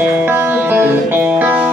Thinking about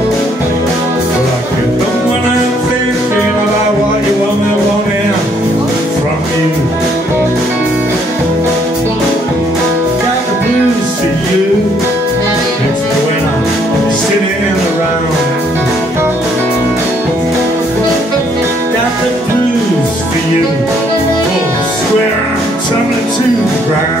the blues for you. Full square, I'm tumbling to the ground.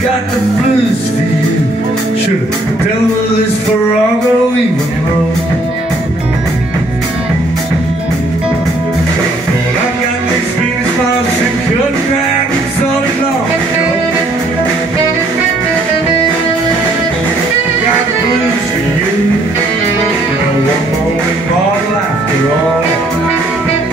got the blues for you. Sure, the devil is Farrago, we went wrong.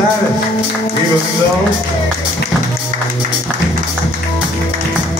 Cyrus. Give us.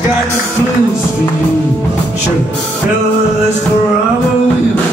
Got the blues for you. Should fill this.